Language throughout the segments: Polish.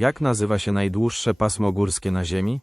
Jak nazywa się najdłuższe pasmo górskie na Ziemi?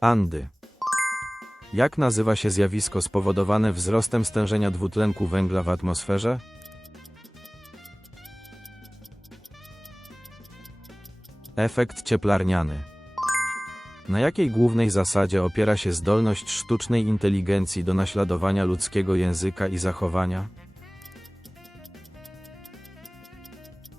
Andy. Jak nazywa się zjawisko spowodowane wzrostem stężenia dwutlenku węgla w atmosferze? Efekt cieplarniany. Na jakiej głównej zasadzie opiera się zdolność sztucznej inteligencji do naśladowania ludzkiego języka i zachowania?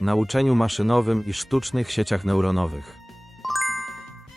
Nauczeniu maszynowym i sztucznych sieciach neuronowych.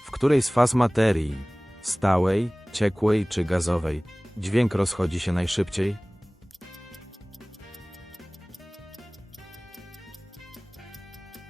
W której z faz materii stałej, ciekłej czy gazowej dźwięk rozchodzi się najszybciej?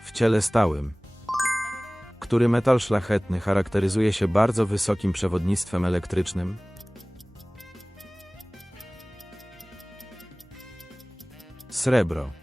W ciele stałym. Który metal szlachetny charakteryzuje się bardzo wysokim przewodnictwem elektrycznym? Srebro.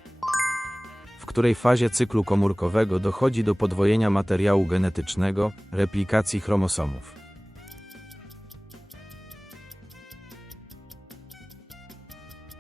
Której fazie cyklu komórkowego dochodzi do podwojenia materiału genetycznego, replikacji chromosomów?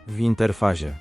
W interfazie.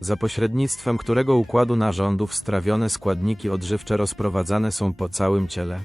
Za pośrednictwem którego układu narządów strawione składniki odżywcze rozprowadzane są po całym ciele?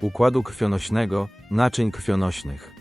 Układu krwionośnego, naczyń krwionośnych.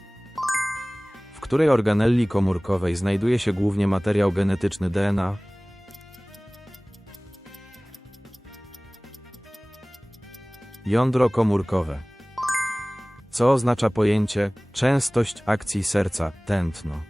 Której organelli komórkowej znajduje się głównie materiał genetyczny DNA? Jądro komórkowe. Co oznacza pojęcie częstość akcji serca, tętno?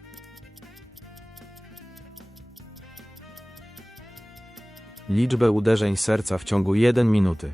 Liczbę uderzeń serca w ciągu 1 minuty.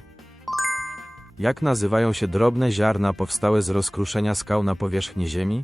Jak nazywają się drobne ziarna powstałe z rozkruszenia skał na powierzchni Ziemi?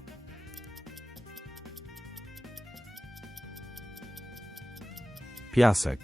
Piasek.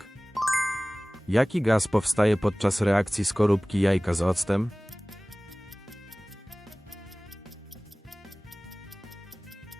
Jaki gaz powstaje podczas reakcji skorupki jajka z octem?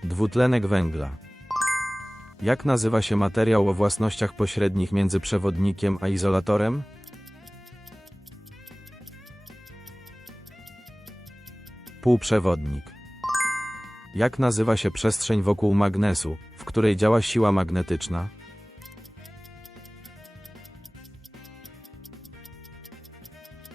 Dwutlenek węgla. Jak nazywa się materiał o własnościach pośrednich między przewodnikiem a izolatorem? Półprzewodnik. Jak nazywa się przestrzeń wokół magnesu, w której działa siła magnetyczna?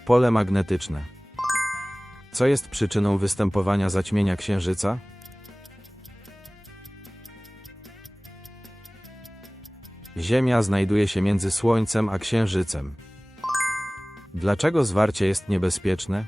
Pole magnetyczne. Co jest przyczyną występowania zaćmienia księżyca? Ziemia znajduje się między Słońcem a Księżycem. Dlaczego zwarcie jest niebezpieczne?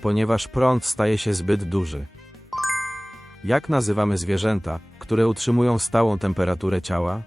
Ponieważ prąd staje się zbyt duży. Jak nazywamy zwierzęta, które utrzymują stałą temperaturę ciała?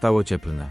Stałocieplne.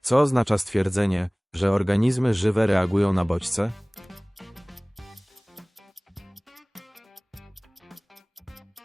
Co oznacza stwierdzenie, że organizmy żywe reagują na bodźce?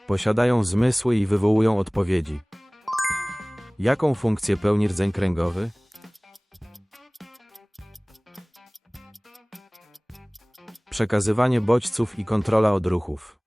Posiadają zmysły i wywołują odpowiedzi. Jaką funkcję pełni rdzeń kręgowy? Przekazywanie bodźców i kontrola odruchów.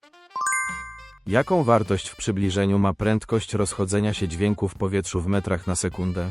Jaką wartość w przybliżeniu ma prędkość rozchodzenia się dźwięku w powietrzu w metrach na sekundę?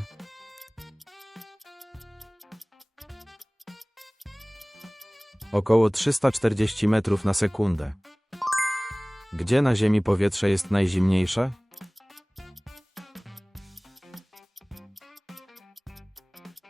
Około 340 metrów na sekundę. Gdzie na Ziemi powietrze jest najzimniejsze?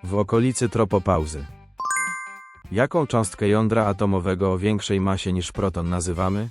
W okolicy tropopauzy. Jaką cząstkę jądra atomowego o większej masie niż proton nazywamy?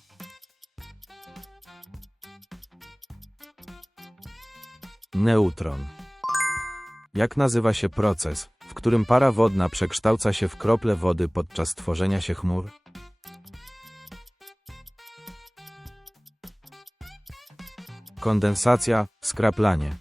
Neutron. Jak nazywa się proces, w którym para wodna przekształca się w krople wody podczas tworzenia się chmur? Kondensacja, skraplanie.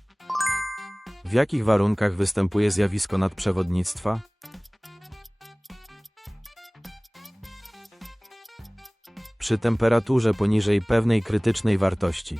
W jakich warunkach występuje zjawisko nadprzewodnictwa? Przy temperaturze poniżej pewnej krytycznej wartości.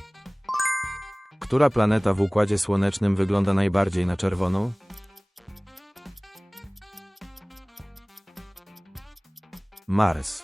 Która planeta w Układzie Słonecznym wygląda najbardziej na czerwoną? Mars.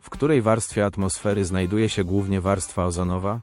W której warstwie atmosfery znajduje się głównie warstwa ozonowa?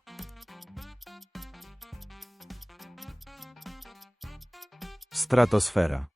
Stratosfera.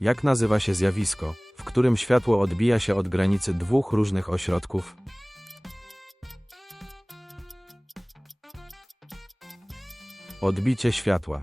Jak nazywa się zjawisko, w którym światło odbija się od granicy dwóch różnych ośrodków? Odbicie światła.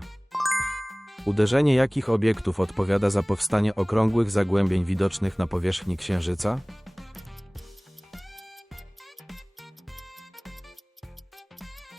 Uderzenie jakich obiektów odpowiada za powstanie okrągłych zagłębień widocznych na powierzchni Księżyca?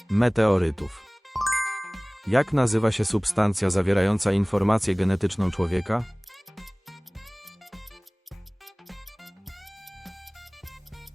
Meteorytów. Jak nazywa się substancja zawierająca informację genetyczną człowieka?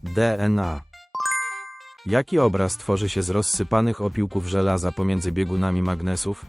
DNA. Jaki obraz tworzy się z rozsypanych opiłków żelaza pomiędzy biegunami magnesów?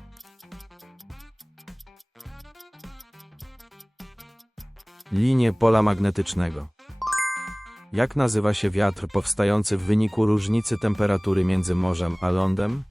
Linie pola magnetycznego. Jak nazywa się wiatr powstający w wyniku różnicy temperatury między morzem a lądem?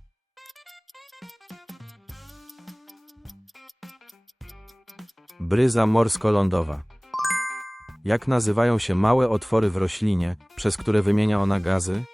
Bryza morsko-lądowa. Jak nazywają się małe otwory w roślinie, przez które wymienia ona gazy?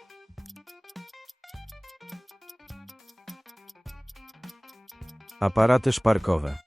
Aparaty szparkowe.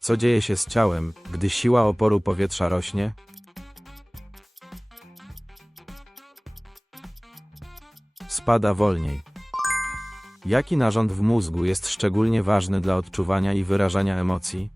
Co dzieje się z ciałem, gdy siła oporu powietrza rośnie? Spada wolniej. Jaki narząd w mózgu jest szczególnie ważny dla odczuwania i wyrażania emocji?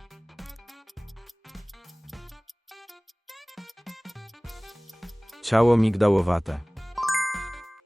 Ciało migdałowate.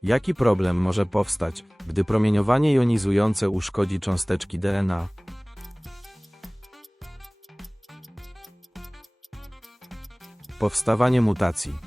Jaki problem może powstać, gdy promieniowanie jonizujące uszkodzi cząsteczki DNA? Powstawanie mutacji.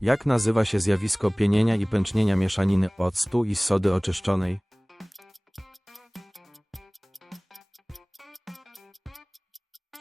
Jak nazywa się zjawisko pienienia i pęcznienia mieszaniny octu i sody oczyszczonej?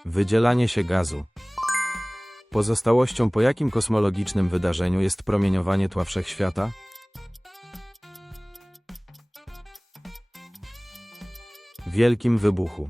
Wydzielanie się gazu. Pozostałością po jakim kosmologicznym wydarzeniu jest promieniowanie tła wszechświata? Wielkim wybuchu.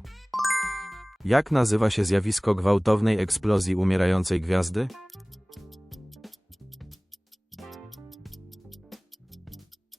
Jak nazywa się zjawisko gwałtownej eksplozji umierającej gwiazdy?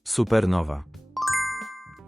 Supernowa.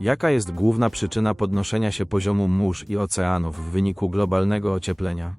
Jaka jest główna przyczyna podnoszenia się poziomu mórz i oceanów w wyniku globalnego ocieplenia?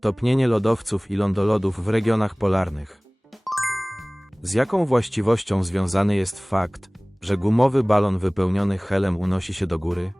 Topnienie lodowców i lądolodów w regionach polarnych. Z jaką właściwością związany jest fakt, że gumowy balon wypełniony helem unosi się do góry?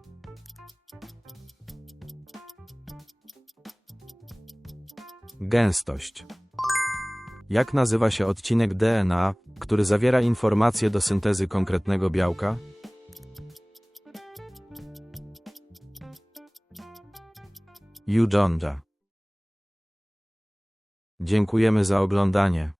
Gęstość. Jak nazywa się odcinek DNA, który zawiera informacje do syntezy konkretnego białka? Ujonja. Dziękujemy za oglądanie.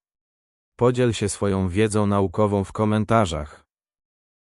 Podziel się swoją wiedzą naukową w komentarzach.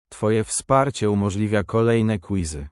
Twoje wsparcie umożliwia kolejne quizy.